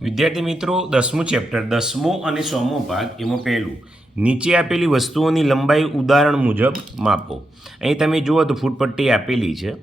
વિદ્યાર્થી મિત્રો, દસમું ચેપ્ટર દસમો અને સોમો ભાગ એમાં પહેલું. નીચે આપેલી વસ્તુઓની લંબાઈ ઉદાહરણ મુજબ માપો. અહીં તમે જુઓ તો ફૂટપટ્ટી આપેલી છે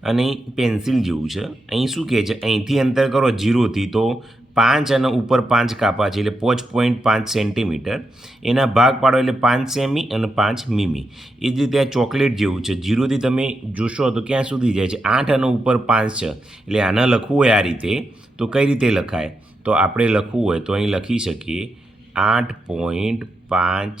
અને પેન્સિલ જેવું છે. અહીં શું કહે છે? અહીંથી અંતર કરો જીરોથી તો પાંચ અને ઉપર પાંચ કાપા છે, એટલે પાંચ પોઈન્ટ પાંચ સેન્ટીમીટર એના ભાગ પાડો એટલે પાંચ સેમી અને પાંચ મીમી. એ જ રીતે આ ચોકલેટ જેવું છે. જીરોથી તમે જોશો તો ક્યાં સુધી જાય છે? આઠ અને ઉપર પાંચ છે. એટલે આના લખવું હોય આ રીતે, તો કઈ રીતે લખાય? તો આપણે લખવું હોય તો અહીં લખી શકીએ આઠ પોઈન્ટ પાંચ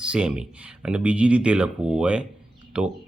સેમી. અને બીજી રીતે લખવું હોય તો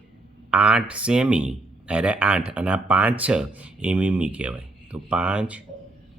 આઠ સેમી અરે આઠ, અને આ પાંચ છે, એ મીમી કહેવાય. તો પાંચ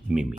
મીમી,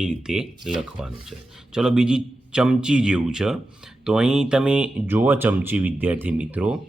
એ રીતે લખવાનું છે. ચલો બીજી ચમચી જેવું છે. તો અહીં તમે જુઓ ચમચી, વિદ્યાર્થી મિત્રો.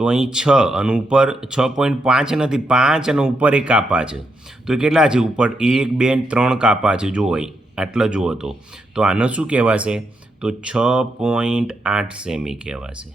તો અહીં છ અને ઉપર છ પોઈન્ટ પાંચ નથી, પાંચ અને ઉપર એક કાપા છે. તો કેટલા છે? ઉપર એક, બે ત્રણ કાપા છે. જુઓ અહીં, આટલો જુઓ તો. તો આને શું કહેવાશે? તો છ પોઈન્ટ આઠ સેમી કહેવાશે.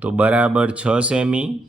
તો બરાબર છ સેમી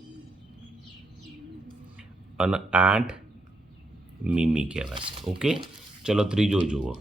અને આઠ મીમી કહેવાશે. ઓકે? ચલો ત્રીજો જુઓ.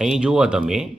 અહીં જુઓ તમે,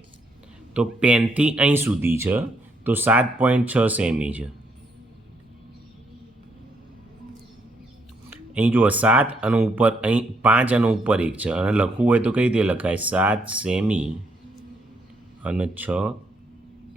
તો પેનથી અહીં સુધી છે. તો સાત પોઈન્ટ છ સેમી છે. અહીં જુઓ, સાત અને ઉપર, અહીં પાંચ અને ઉપર એક છે. અને લખવું હોય તો કઈ રીતે લખાય? સાત સેમી અને છ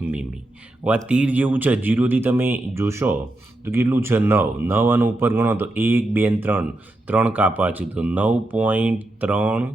મીમી. આ તીર જેવું છે, જીરોથી તમે જોશો તો કેટલું છે? નવ. નવ અને ઉપર ગણો તો એક, બે ત્રણ. ત્રણ કાપા છે તો નવ પોઈન્ટ ત્રણ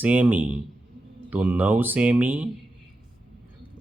સેમી. તો નવ સેમી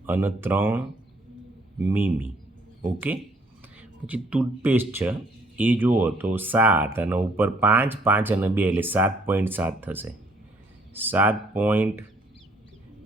અને ત્રણ મીમી. ઓકે? પછી ટૂથપેસ્ટ છે. એ જુઓ તો સાત અને ઉપર પાંચ પાંચ અને બે એટલે સાત પોઈન્ટ સાત થશે. સાત પોઈન્ટ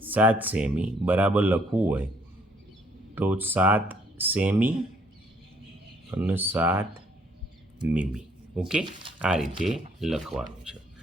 સાત સેમી બરાબર લખવું હોય તો સાત સેમી અને સાત મીમી. ઓકે? આ રીતે લખવાનું છે.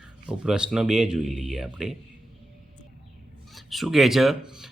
પ્રશ્ન બે જોઈ લઈએ આપણે. શું કહે છે?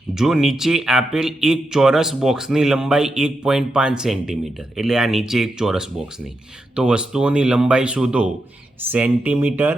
જો નીચે આપેલ એક ચોરસ બોક્સની લંબાઈ એક પોઈન્ટ પાંચ સેન્ટીમીટર, એટલે આ નીચે એક ચોરસ બોક્સની. તો વસ્તુઓની લંબાઈ શોધો સેન્ટીમીટર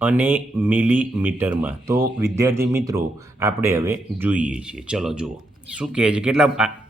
અને મિલીમીટરમાં. તો વિદ્યાર્થી મિત્રો, આપણે હવે જોઈએ છીએ. ચલો જુઓ. શું કહે છે? કેટલા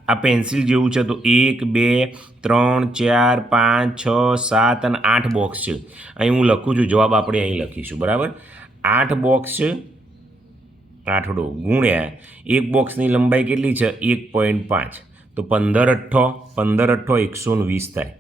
આ- પેન્સિલ જેવું છે? તો એક, બે, ત્રણ, ચાર, પાંચ, છ, સાત અને આઠ બોક્સ છે. અહીં હું લખું છું, જવાબ આપણે અહીં લખીશું. બરાબર? આઠ બોક્સ છે આઠડો ગુણ્યા એક બોક્સની લંબાઈ કેટલી છે? એક પોઈન્ટ પાંચ. તો પંદર અઠ્ઠો પંદર અઠ્ઠો એકસો વીસ થાય.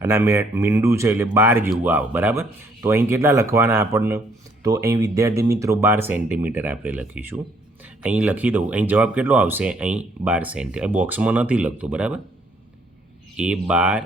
અને આ મીંડું છે એટલે બાર જેવું આવે, બરાબર? તો અહીં કેટલા લખવાના આપણને? તો અહીં વિદ્યાર્થી મિત્રો બાર સેન્ટીમીટર આપણે લખીશું. અહીં લખી દઉં. અહીં જવાબ કેટલો આવશે? અહીં બાર સેન્ટી બોક્સમાં નથી લખતો, બરાબર? એ બાર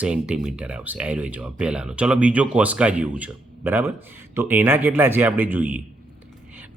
સેન્ટીમીટર આવશે. આયરો જવાબ પહેલાંનો. ચલો બીજો કોસ્કા જેવું છે, બરાબર? તો એના કેટલા છે આપણે જોઈએ.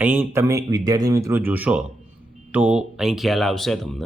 અહીં તમે વિદ્યાર્થી મિત્રો જોશો તો અહીં ખ્યાલ આવશે તમને.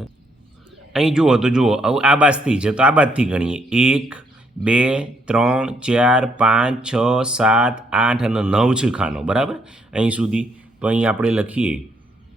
અહીં જુઓ તો જુઓ હવે આ બાજથી છે, તો આ બાજથી ગણીએ. એક, બે, ત્રણ, ચાર, પાંચ, છ, સાત, આઠ અને નવ છે ખાનો, બરાબર? અહીં સુધી. તો અહીં આપણે લખીએ,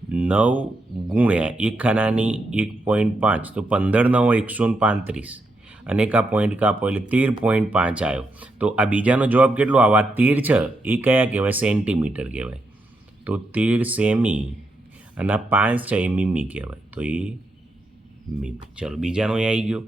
નવ ગુણ્યા એક ખાનાની એક પોઈન્ટ પાંચ, તો પંદર, નવ, એકસો પાંત્રીસ. અને કા પોઈન્ટ કાપો એટલે તેર પોઈન્ટ પાંચ આવ્યો. તો આ બીજાનો જવાબ કેટલો? આવા તેર છે. એ કયા કહેવાય? સેન્ટીમીટર કહેવાય. તો તેર સેમી અને આ પાંચ છે એ મીમી કહેવાય. તો એ મીમી. ચલો, બીજાનો અહીં આવી ગયો.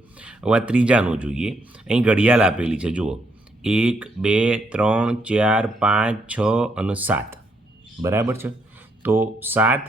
હવે આ ત્રીજાનો જોઈએ. અહીં ઘડિયાળ આપેલી છે, જુઓ. એક, બે, ત્રણ, ચાર, પાંચ, છ અને સાત. બરાબર છે? તો સાત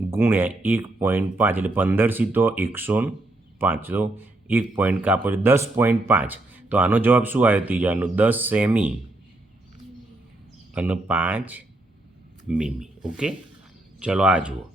ગુણ્યા એક પોઈન્ટ પાંચ એટલે પંદર સીતો એકસો પાંચ. તો એક પોઈન્ટ કાપો એટલે દસ પોઈન્ટ પાંચ. તો આનો જવાબ શું આવ્યો? ત્રીજાનો. દસ સેમી અને પાંચ મીમી, ઓકે? ચલો આ જુઓ.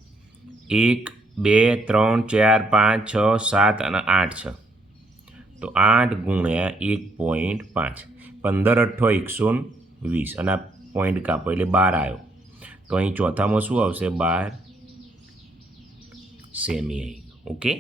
એક, બે, ત્રણ, ચાર, પાંચ, છ, સાત અને આઠ છે. તો આઠ ગુણ્યા એક પોઈન્ટ પાંચ. પંદર, અઠ્ઠો, એકસો વીસ. અને આ પોઈન્ટ કાપો એટલે બાર આવ્યો. તો અહીં ચોથામાં શું આવશે? બાર સેમી અહીં ઓકે?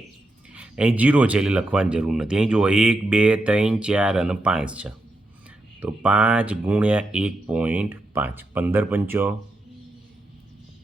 અહીં જીરો છે એટલે લખવાની જરૂર નથી. અહીં જુઓ, એક, બે, ત્રણ, ચાર અને પાંચ છે. તો પાંચ ગુણ્યા એક પોઈન્ટ પાંચ. પંદર પંચો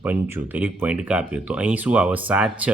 પંચોતેર, એક પોઈન્ટ કાપ્યો. તો અહીં શું આવે? સાત છ.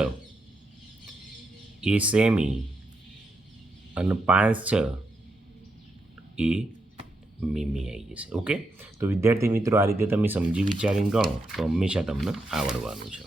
એ સેમી અને પાંચ છ એ મીમી આવી જશે. ઓકે? તો વિદ્યાર્થી મિત્રો, આ રીતે તમે સમજી વિચારીને ગણો તો હંમેશા તમને આવડવાનું છે.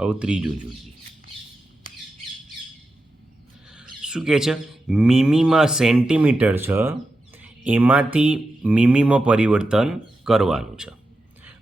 હવે ત્રીજું જોઈએ. શું કહે છે? મીમીમાં સેન્ટીમીટર છે, એમાંથી મીમીમાં પરિવર્તન કરવાનું છે.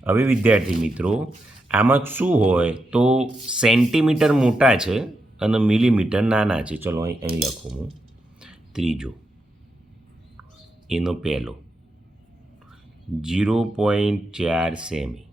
હવે વિદ્યાર્થી મિત્રો આમાં શું હોય તો સેન્ટીમીટર મોટા છે અને મિલીમીટર નાના છે. ચલો અહીં અહીં લખું હું. ત્રીજો. એનો પહેલો. જીરો પોઈન્ટ ચાર સેમી.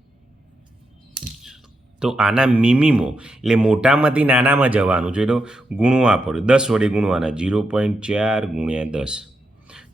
તો આના મિમીમો એટલે મોટામાંથી નાનામાં જવાનું છે તો ગુણવા પડે. દસ વડે ગુણવાના જીરો પોઈન્ટ ચાર ગુણ્યા દસ.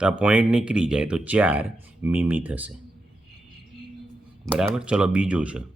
તો આ પોઈન્ટ નીકળી જાય, તો ચાર મીમી થશે. બરાબર? ચલો બીજો છે.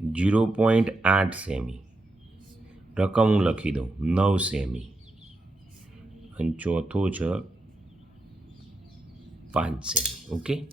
જીરો પોઈન્ટ આઠ સેમી. રકમ હું લખી દઉં, નવ સેમી. અને ચોથો છે પાંચ સેમી, ઓકે?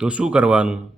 તો શું કરવાનું?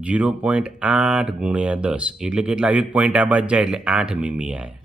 જીરો પોઈન્ટ આઠ ગુણ્યા દસ, એટલે કેટલા એક પોઈન્ટ આ બાદ જાય એટલે આઠ મીમી આવ્યા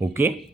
ઓકે?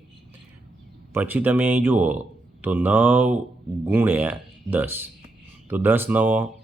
પછી તમે અહીં જુઓ, તો નવ ગુણ્યા દસ. તો દસ નવો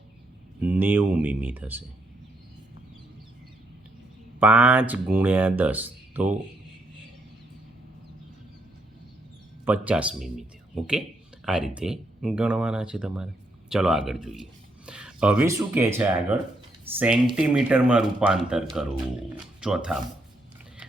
નેવું મીમી થશે. પાંચ ગુણ્યા દસ તો પચાસ મીમી થયો. ઓકે? આ રીતે ગણવાના છે તમારે. ચલો આગળ જોઈએ. હવે શું કહે છે આગળ? સેન્ટીમીટરમાં રૂપાંતર કરવું ચોથામાં.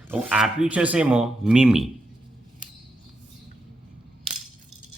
તો આપ્યું છે શેમાં? મીમી.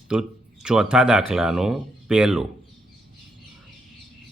તો ચોથા દાખલાનો પહેલો.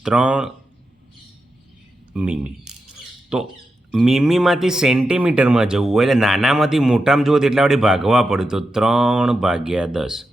ત્રણ મીમી. તો મીમીમાંથી સેન્ટીમીટરમાં જવું હોય, એટલે નાનામાંથી મોટામાં જુઓ એટલા વડે ભાગવા પડે. તો ત્રણ ભાગ્યા દસ.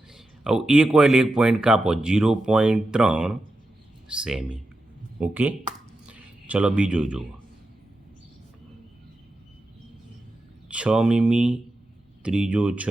હવે એક ઓઇલ એક પોઈન્ટ કાપો. જીરો પોઈન્ટ ત્રણ સેમી. ઓકે? ચલો બીજો જુઓ. છ મીમી, ત્રીજો છ.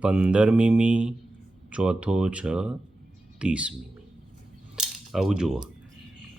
પંદર મીમી, ચોથો છ, ત્રીસ મીમી. આવું જુઓ.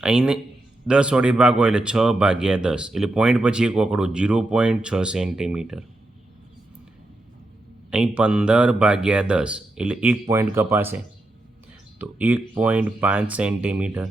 અહીંને દસ વડે ભાગો એટલે છ ભાગ્યા દસ. એટલે પોઈન્ટ પછી એક ઓકડો જીરો પોઈન્ટ છ સેન્ટીમીટર અહીં પંદર ભાગ્યા દસ, એટલે એક પોઈન્ટ કપાશે. તો એક પોઈન્ટ પાંચ સેન્ટીમીટર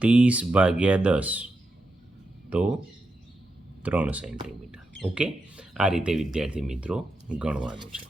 ત્રીસ ભાગ્યા દસ, તો ત્રણ સેન્ટીમીટર ઓકે આ રીતે વિદ્યાર્થી મિત્રો ગણવાનું છે.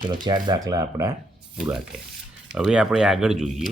ચલો ચાર દાખલા આપણા પૂરા થયા. હવે આપણે આગળ જોઈએ.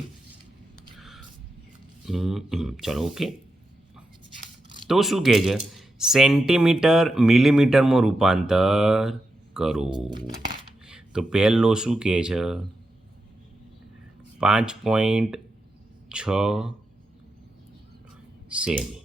ચલો ઓકે તો શું કહે છે? સેન્ટીમીટર મિલીમીટરમાં રૂપાંતર કરો. તો પહેલો શું કહે છે? પાંચ પોઈન્ટ છ સેમી.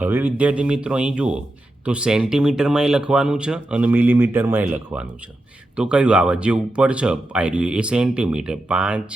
હવે વિદ્યાર્થી મિત્રો, અહીં જુઓ, તો સેન્ટીમીટરમાંય લખવાનું છે અને મિલીમીટરમાંય લખવાનું છે. તો કયું આવે? જે ઉપર છે આર્યું એ સેન્ટીમીટર. પાંચ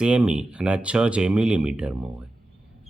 સેમી અને છ છે મિલીમીટરમાં હોય,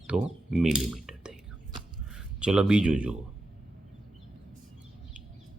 તો મિલીમીટર થઈ ગયું. ચલો બીજું જુઓ.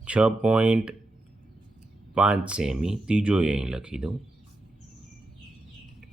છ પોઈન્ટ પાંચ સેમી, ત્રીજો અહીં લખી દઉં.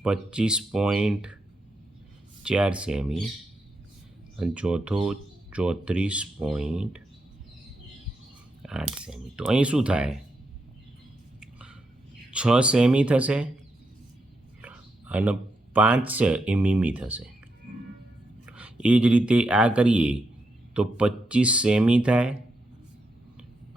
પચીસ પોઈન્ટ ચાર સેમી અને ચોથો ચોત્રીસ પોઈન્ટ આઠ સેમી. તો અહીં શું થાય? છ સેમી થશે અને પાંચ છે એ મીમી થશે. એ જ રીતે આ કરીએ તો પચીસ સેમી થાય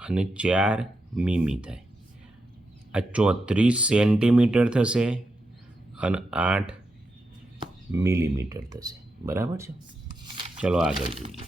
અને ચાર મીમી થાય. આ ચોત્રીસ સેન્ટીમીટર થશે અને આઠ મિલીમીટર થશે. બરાબર છે? ચલો આગળ જોઈએ.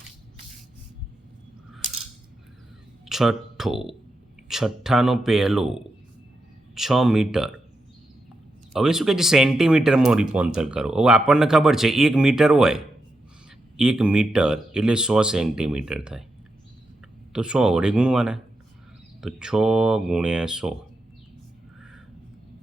છઠ્ઠો, છઠ્ઠાનો પહેલો છ મીટર હવે શું કહે છે? સેન્ટીમીટરમાં રૂપાંતર કરો. હવે આપણને ખબર છે, એક મીટર હોય, એક મીટર એટલે સો સેન્ટીમીટર થાય. તો સો વડે ગુણવાના. તો છ ગુણ્યા સો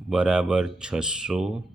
બરાબર છસો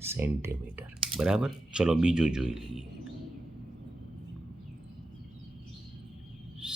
સેન્ટીમીટર. બરાબર? ચલો બીજું જોઈ લઈએ.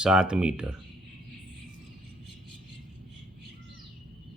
સાત મીટર.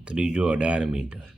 ત્રીજો અઢાર મીટર.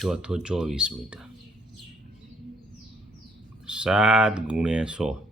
ચોથો ચોવીસ મીટર. સાત ગુણ્યા સો.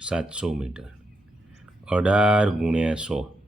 સાતસો મીટર. અઢાર ગુણ્યા સો.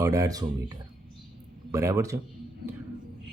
અઢારસો મીટર. બરાબર છે?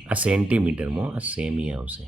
આ સેન્ટીમીટરમાં આ સેમી આવશે.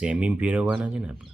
સેમી ફેરવવાના છે ને આપણે?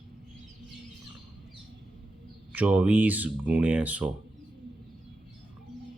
ચોવીસ ગુણ્યા સો.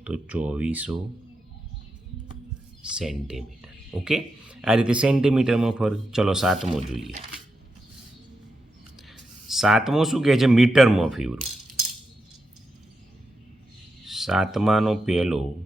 તો ચોવીસો સેન્ટીમીટર. ઓકે? આ રીતે સેન્ટીમીટરમાં ફર ચલો સાતમો જોઈએ. સાતમો શું કહે છે? મીટરમાં ફેવરું. સાતમાનો પહેલો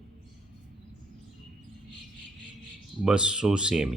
બસો સેમી.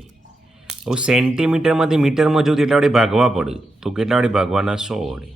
હવે સેન્ટીમીટરમાંથી મીટરમાં જવું કેટલા વડે ભાગવા પડે. તો કેટલા વડે ભાગવાના? સો વડે.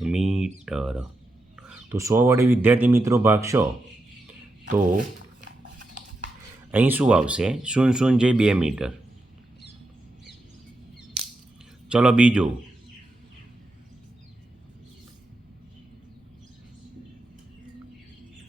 મીટર. તો સો વડે વિદ્યાર્થી મિત્રો ભાગશો તો અહીં શું આવશે? શૂન્ય શૂન્ય જે બે મીટર. ચલો બીજું.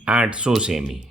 આઠસો સેમી.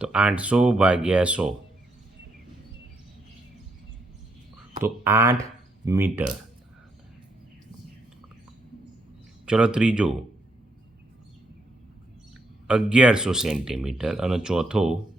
તો આઠસો ભાગ્યા સો. તો આઠ મીટર. ચલો ત્રીજો અગિયારસો સેન્ટીમીટર અને ચોથો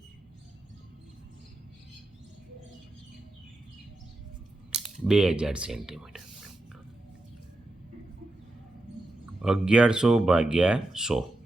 બે હજાર સેન્ટીમીટર. અગિયારસો ભાગ્યા સો.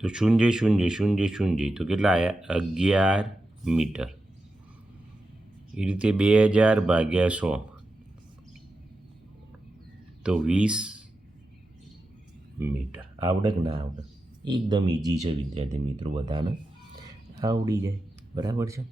તો શૂન્ય શૂન્ય શૂન્ય શૂન્ય. તો કેટલા આવ્યા અગિયાર મીટર. એ રીતે બે હજાર ભાગ્યા સો. તો વીસ મીટર. આવડે કે ના આવડે એકદમ ઇઝી છે વિદ્યાર્થી મિત્રો બધાને. આવડી જાય. બરાબર છે?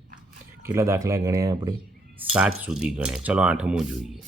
કેટલા દાખલા ગણ્યા આપણે? સાત સુધી ગણ્યા. ચલો આઠમું જોઈએ.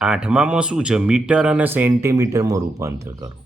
આઠમામાં શું છે? મીટર અને સેન્ટીમીટરમાં રૂપાંતર કરો.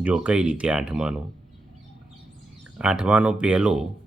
જો કઈ રીતે આઠમાનો? આઠમાનો પહેલો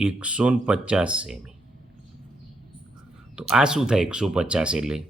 એકસો પચાસ સેમી. તો આ શું થાય? એકસો પચાસ એટલે.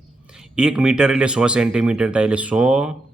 એક મીટર એટલે સો સેન્ટીમીટર થાય એટલે સો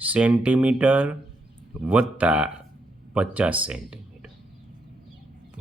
સેન્ટીમીટર વત્તા પચાસ સેન્ટીમીટર.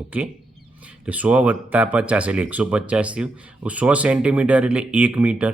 ઓકે? એટલે સો વત્તા પચાસ એટલે એકસો પચાસ થયું. સો સેન્ટીમીટર એટલે એક મીટર.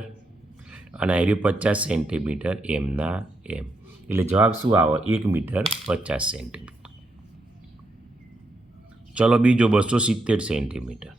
અને આવી પચાસ સેન્ટીમીટર એમના એમ. એટલે જવાબ શું આવે? એક મીટર પચાસ સેન્ટીમીટર. ચલો બીજો બસો સિત્તેર સેન્ટીમીટર.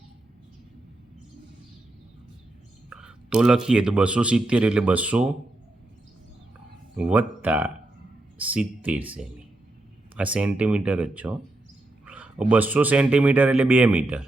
તો લખીએ તો બસો સિત્તેર એટલે બસો વત્તા સિત્તેર સેમી. આ સેન્ટીમીટર જ છો. બસો સેન્ટીમીટર એટલે બે મીટર.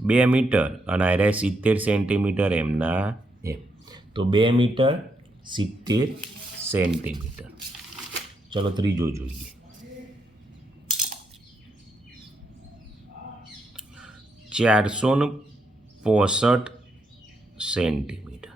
બે મીટર અને આ રહ્યા સિત્તેર સેન્ટીમીટર એમના એમ. તો બે મીટર સિત્તેર સેન્ટીમીટર. ચલો ત્રીજો જોઈએ. ચારસો ને પોસઠ સેન્ટીમીટર.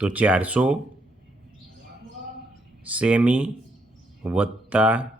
તો ચારસો સેમી વત્તા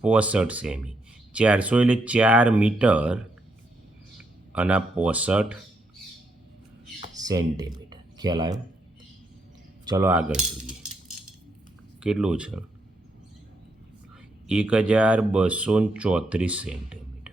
પોસઠ સેમી. ચારસો એટલે ચાર મીટર અને પોસઠ સેન્ટીમીટર. ખ્યાલ આવ્યો? ચલો આગળ જોઈએ. કેટલું છે? એક હજાર બસો ચોત્રીસ સેન્ટીમીટર.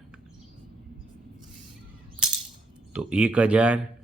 તો એક હજાર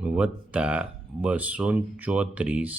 વત્તા બસો ચોત્રીસ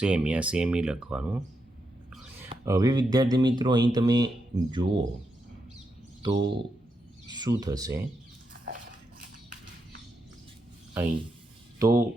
સેમી આ સેમી લખવાનું. હવે વિદ્યાર્થી મિત્રો, અહીં તમે જુઓ તો શું થશે? અહીં તો,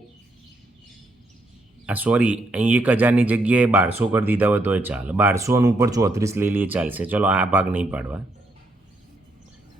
આ સોરી, અહીં એક હજારની જગ્યાએ બારસો કરી દીધા હોય તો એ ચાલે. બારસોનું ઉપર ચોત્રીસ લઈ લઈએ, ચાલશે. ચલો, આ ભાગ નહીં પાડવા.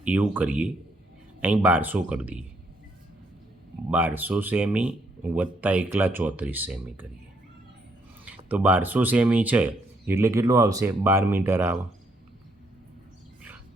એવું કરીએ. અહીં બારસો કરી દઈએ. બારસો સેમી વત્તા એકલા ચોત્રીસ સેમી કરીએ. તો બારસો સેમી છે, એટલે કેટલું આવશે? બાર મીટર આવે.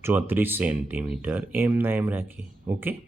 ચોત્રીસ સેન્ટીમીટર એમના એમ રાખીએ, ઓકે?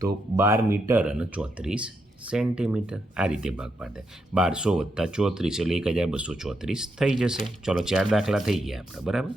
તો બાર મીટર અને ચોત્રીસ સેન્ટીમીટર, આ રીતે ભાગ પાડે. બારસો વત્તા ચોત્રીસ એટલે એક હજાર બસો ચોત્રીસ થઈ જશે. ચલો, ચાર દાખલા થઈ ગયા આપણે, બરાબર?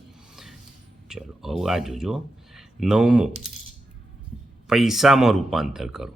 ચલો, હવે આ જોજો. નવમું, પૈસામાં રૂપાંતર કરો.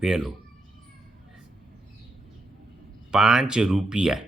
પહેલું પાંચ રૂપિયા.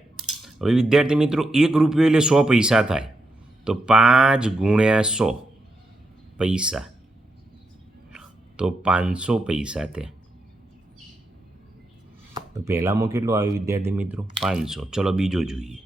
હવે વિદ્યાર્થી મિત્રો, એક રૂપિયો એટલે સો પૈસા થાય. તો પાંચ ગુણ્યા સો પૈસા. તો પાંચસો પૈસા તે તો પહેલામાં કેટલો આવ્યો વિદ્યાર્થી મિત્રો? પાંચસો. ચલો બીજો જોઈએ.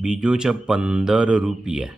બીજો છે પંદર રૂપિયા.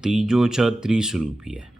ત્રીજો છે ત્રીસ રૂપિયા.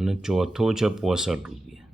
અને ચોથો છે પોસઠ રૂપિયા.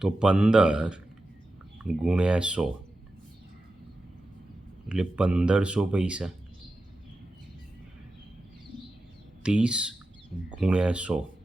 તો પંદર ગુણ્યા સો. એટલે પંદરસો પૈસા. ત્રીસ ગુણ્યા સો.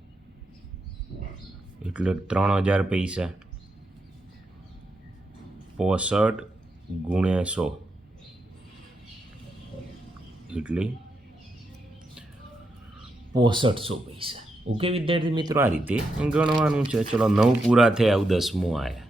એટલે ત્રણ હજાર પૈસા. પોસઠ ગુણ્યા સો. એટલે પોસઠસો પૈસા. ઓકે, વિદ્યાર્થી મિત્રો, આ રીતે ગણવાનું છે. ચલો, નવ પૂરા થયા, આવું દસમું આવ્યા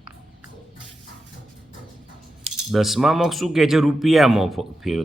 દસમામાં શું કહે છે, રૂપિયામાં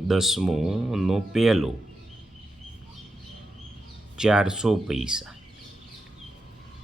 દસમો નો પહેલો ચારસો પૈસા.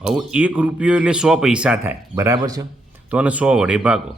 હવે એક રૂપિયો એટલે સો પૈસા થાય. બરાબર છે? તો આને સો વડે ભાગો.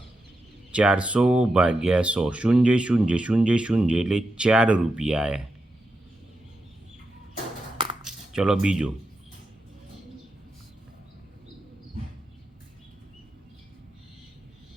ચારસો ભાગ્યા સો. શૂન્ય શૂન્ય શૂન્ય શૂન્ય એટલે ચાર રૂપિયા આવ્યા ચલો બીજો.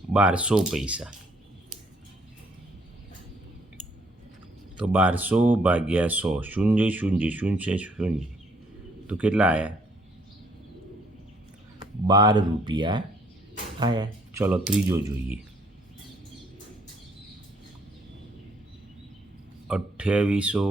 બારસો પૈસા. તો બારસો ભાગ્યા સો. શૂન્ય શૂન્ય શૂન્ય શૂન્ય. તો કેટલા આવ્યા બાર રૂપિયા આવ્યા ચલો ત્રીજો જોઈએ. અઠ્યાવીસો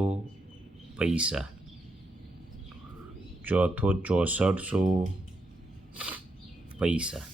પૈસા ચોથો ચોસઠસો પૈસા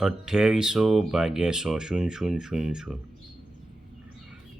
અઠ્યાવીસો ભાગ્યા સો શૂન્ય શૂન્ય શૂન્ય શૂન્ય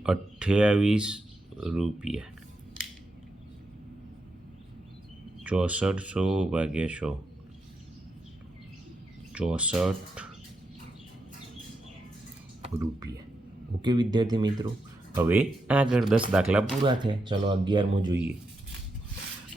અઠ્યાવીસ રૂપિયા ચોસઠસો ભાગ્યા સો ચોસઠ રૂપિયા. ઓકે વિદ્યાર્થી મિત્રો? હવે આગળ દસ દાખલા પૂરા થયા. ચલો અગિયારમો જોઈએ.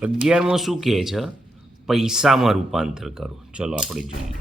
અગિયારમો શું કહે છે? પૈસામાં રૂપાંતર કરો. ચલો આપણે જોઈએ.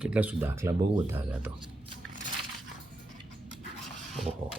કેટલા શું દાખલા? બહુ બધા હતા તો. ઓહો.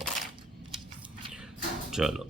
ચલો.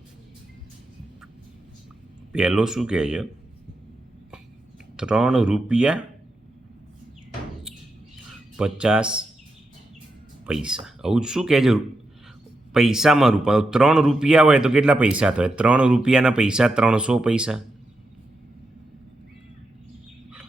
પહેલો શું કહે છે? ત્રણ રૂપિયા પચાસ પૈસા. આવું શું કહે છે પૈસામાં રૂપા ત્રણ રૂપિયા હોય તો કેટલા પૈસા થાય? ત્રણ રૂપિયાના પૈસા ત્રણસો પૈસા.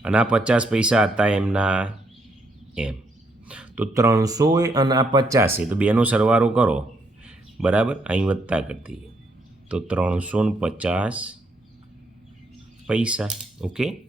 અને આ પચાસ પૈસા હતા એમના એમ. તો ત્રણસો અને આ પચાસ એ. તો બેનો સરવારો કરો. બરાબર? અહીં વધતા કરતી. તો ત્રણસો ને પચાસ પૈસા. ઓકે?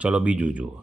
ચલો બીજું જુઓ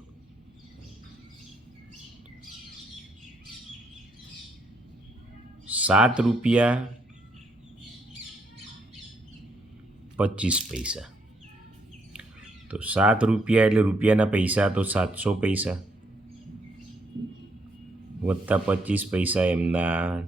સાત રૂપિયા પચીસ પૈસા તો સાત રૂપિયા એટલે રૂપિયાના પૈસા તો સાતસો પૈસા વત્તા પચીસ પૈસા એમના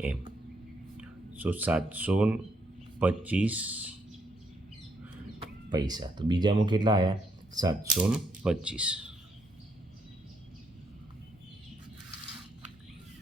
એમ સો સાતસો પચીસ પૈસા. તો બીજામાં કેટલા આવ્યા સાતસો પચીસ.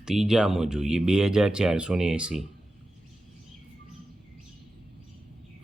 ત્રીજામાં જોઈએ, બે હજાર ચારસો ને એંસી.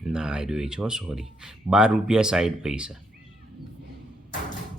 ના આવ્યો એ છો સોરી બાર રૂપિયા સાઠ પૈસા.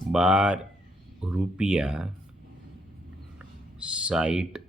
બાર રૂપિયા સાઠ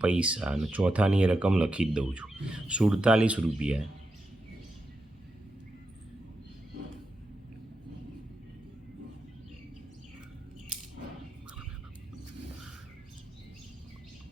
પૈસા. અને ચોથાની રકમ લખી જ દઉં છું. સુડતાલીસ રૂપિયા.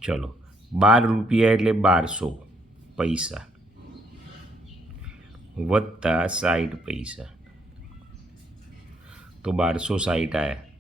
ચલો, બાર રૂપિયા એટલે બારસો પૈસા. વત્તા સાઠ પૈસા. તો બારસો સાઠ આવ્યા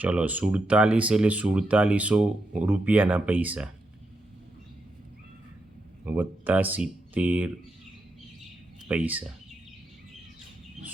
ચલો, સુડતાલીસ એટલે સુડતાલીસો રૂપિયાના પૈસા. વત્તા સિત્તેર પૈસા.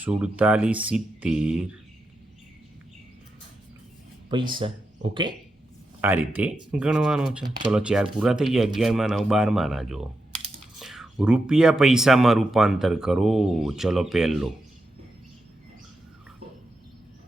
સુડતાલીસ સિત્તેર પૈસા. ઓકે? આ રીતે. ગણવાનું છે. ચલો ચાર પૂરા થઈ ગયા. અગિયારમાં નવ બારમાં ના જુઓ. રૂપિયા પૈસામાં રૂપાંતર કરો. ચલો પહેલો.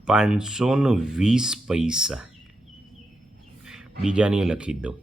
પાંચસો ને વીસ પૈસા. બીજાની લખી દો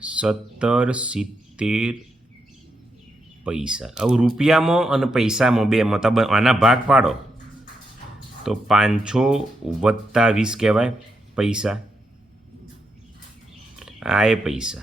સત્તર સિત્તેર પૈસા. હવે રૂપિયામાં અને પૈસામાં બે મતલબ આના ભાગ પાડો. તો પાંચસો વત્તા વીસ કહેવાય, પૈસા. આ એ પૈસા.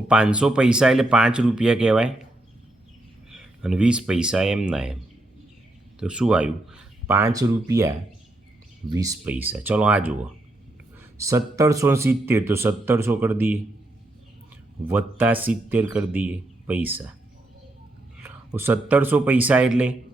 પાંચસો પૈસા એટલે પાંચ રૂપિયા કહેવાય. અને વીસ પૈસા એમ ના એમ. તો શું આવ્યું? પાંચ રૂપિયા, વીસ પૈસા. ચલો આ જુઓ. સત્તરસો સિત્તેર, તો સત્તરસો કરી દઈએ. વત્તા સિત્તેર કરી દઈએ પૈસા. સત્તરસો પૈસા એટલે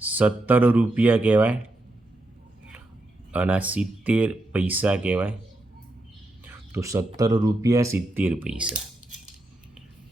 સત્તર રૂપિયા કહેવાય અને આ સિત્તેર પૈસા કહેવાય. તો સત્તર રૂપિયા સિત્તેર પૈસા.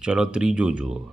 ચલો ત્રીજો જુઓ.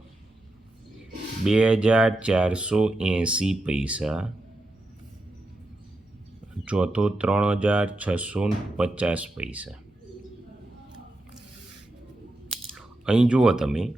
બે હજાર ચારસો એંસી પૈસા. ચોથો ત્રણ હજાર છસો પચાસ પૈસા. અહીં જુઓ તમે.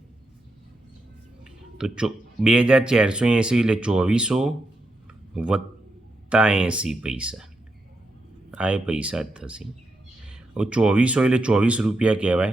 તો ચો બે હજાર ચારસો એંસી એટલે ચોવીસો વત્તા એંસી પૈસા. આ એ પૈસા જ થશે. હવે ચોવીસો એટલે ચોવીસ રૂપિયા કહેવાય.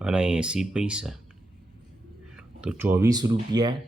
અને એંસી પૈસા. તો ચોવીસ રૂપિયા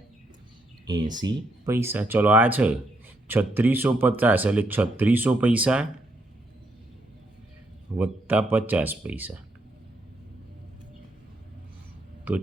એંસી પૈસા. ચલો આ છે. છત્રીસો પચાસ એટલે છત્રીસો પૈસા વત્તા પચાસ પૈસા. તો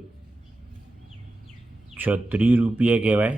છત્રીસ રૂપિયા કહેવાય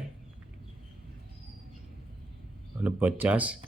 અને પચાસ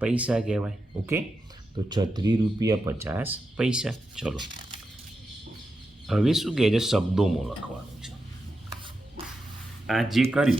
પૈસા કહેવાય, ઓકે? તો છત્રીસ રૂપિયા પચાસ પૈસા. ચલો. હવે શું કહે છે? શબ્દોમાં લખવાનું છે. આ જે કર્યું,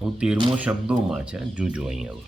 હું તેરમો શબ્દોમાં છે, જોજો અહીં હવે.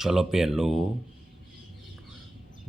ચલો પહેલો,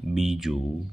બીજો,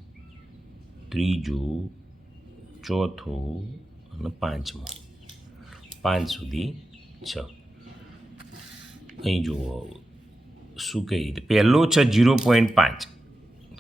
ત્રીજો ચોથો અને પાંચમું. પાંચ સુધી છ. અહીં જુઓ, શું કઈ રીતે? પહેલો છે જીરો પોઈન્ટ પાંચ.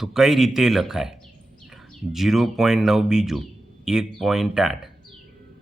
તો કઈ રીતે લખાય? જીરો પોઈન્ટ નવ બીજું, એક પોઈન્ટ આઠ,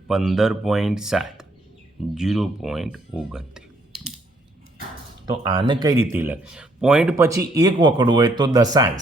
પંદર પોઈન્ટ સાત, જીરો પોઈન્ટ ઓગણત્રીસ. તો આને કઈ રીતે લખ? પોઈન્ટ પછી એક વકડું હોય તો દશાંશ.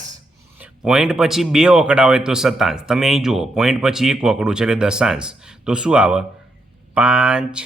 પોઈન્ટ પછી બે ઓકડા હોય તો સતાંશ તમે અહીં જુઓ, પોઈન્ટ પછી એક ઓકડું છે એટલે દશાંશ. તો શું આવે? પાંચ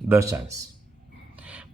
દશાંશ.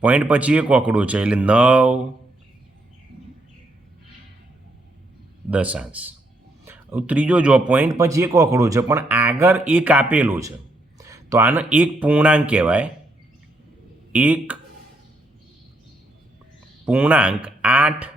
પોઈન્ટ પછી એક ઓકડું છે એટલે નવ દશાંશ. ત્રીજો જો પોઈન્ટ પછી એક ઓકડું છે, પણ આગળ એક આપેલું છે. તો આને એક પૂર્ણાંક કહેવાય. એક પૂર્ણાંક આઠ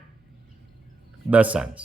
દશાંશ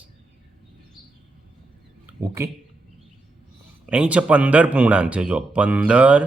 ઓકે અહીં છે પંદર પૂર્ણાંક છે જો પંદર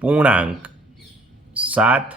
પૂર્ણાંક સાત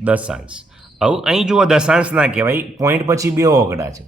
દશાંશ હવે અહીં જુઓ દશાંશ ના કહેવાય પોઈન્ટ પછી બે ઓગડા છે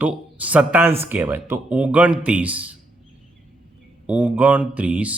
તો સતાંશ કહેવાય તો ઓગણત્રીસ ઓગણત્રીસ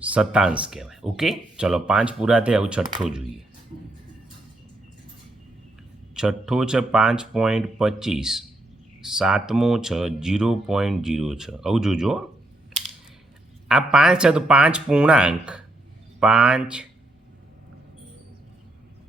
સતાંશ કહેવાય. ઓકે? ચલો, પાંચ પૂરા થયા, હવે છઠ્ઠો જોઈએ. છઠ્ઠો છે પાંચ પોઈન્ટ પચીસ, સાતમો છે જીરો પોઈન્ટ જીરો છે. આવું જોજો. આ પાંચ છે તો પાંચ પૂર્ણાંક. પાંચ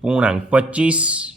પૂર્ણાંક પચીસ.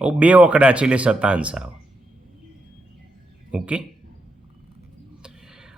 આવું બે ઓકડા છે એટલે સતાંશ આવે. ઓકે?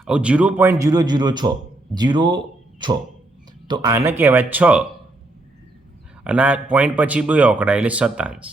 હવે જીરો પોઈન્ટ જીરો જીરો છ. જીરો છ. તો આને કહેવાય છ. અને આ પોઈન્ટ પછી બે ઓકડા એટલે સતાંશ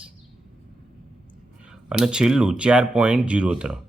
અને છેલ્લું ચાર પોઈન્ટ જીરો ત્રણ.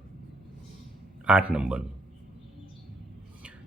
આઠ નંબરનું.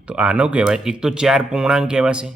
તો આનો કહેવાય, એક તો ચાર પૂર્ણાંક કહેવાશે.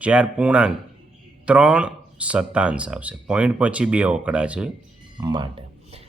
ચાર પૂર્ણાંક ત્રણ સતાંશ આવશે. પોઈન્ટ પછી બે ઓકડા છે માટે.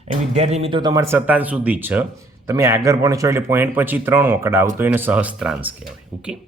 એ વિદ્યાર્થી મિત્રો, તમારે સતાંશ સુધી જ છે. તમે આગળ પણ છો એટલે પોઈન્ટ પછી ત્રણ ઓકડા આવતો એને સહસ્ત્રાંશ કહેવાય. ઓકે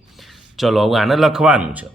ચલો, હવે આને લખવાનું છે.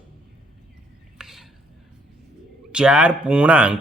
ચાર પૂર્ણાંક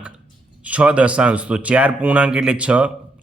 છ દશાંશ, તો ચાર પૂર્ણાંક એટલે છ,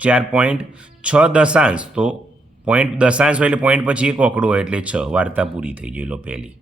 ચાર પોઈન્ટ છ દશાંશ, તો પોઈન્ટ દશાંશ હોય એટલે પોઈન્ટ પછી એક ઓકડો હોય એટલે છ. વાર્તા પૂરી થઈ ગઈ, લો પહેલી.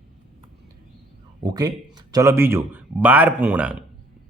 ઓકે ચલો, બીજો. બાર પૂર્ણાંક,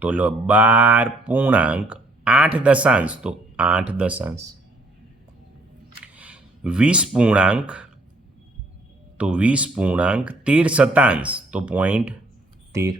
તો લો, બાર પૂર્ણાંક આઠ દશાંશ, તો આઠ દશાંશ. વીસ પૂર્ણાંક, તો વીસ પૂર્ણાંક તેર શતાંશ, તો પોઈન્ટ તેર.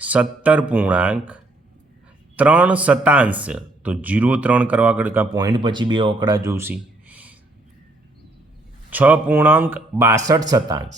સત્તર પૂર્ણાંક, ત્રણ શતાંશ, તો જીરો ત્રણ કરવા કરતાં પોઈન્ટ પછી બે ઓકડા જોશી. છ પૂર્ણાંક, બાસઠ શતાંશ.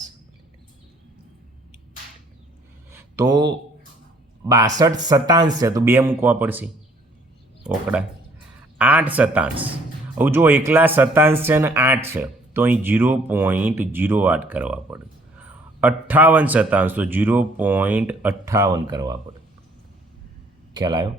તો બાસઠ શતાંશ છે, તો બે મૂકવા પડશે ઓકડા. આઠ શતાંશ. હવે જો એકલા શતાંશ છે ને આઠ છે, તો અહીં જીરો પોઈન્ટ જીરો આઠ કરવા પડે. અઠ્ઠાવન શતાંશ તો જીરો પોઈન્ટ અઠ્ઠાવન કરવા પડે. ખ્યાલ આવ્યો?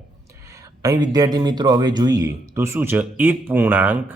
અહીં વિદ્યાર્થી મિત્રો, હવે જોઈએ તો શું છે? એક પૂર્ણાંક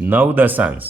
નવ દશાંશ.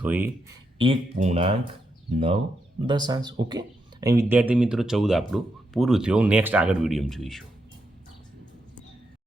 તો એ એક પૂર્ણાંક નવ દશાંશ. ઓકે? અહીં વિદ્યાર્થી મિત્રો, ચૌદ આપણું પૂરું થયું. નેક્સ્ટ આગળ વિડીયોમાં જોઈશું.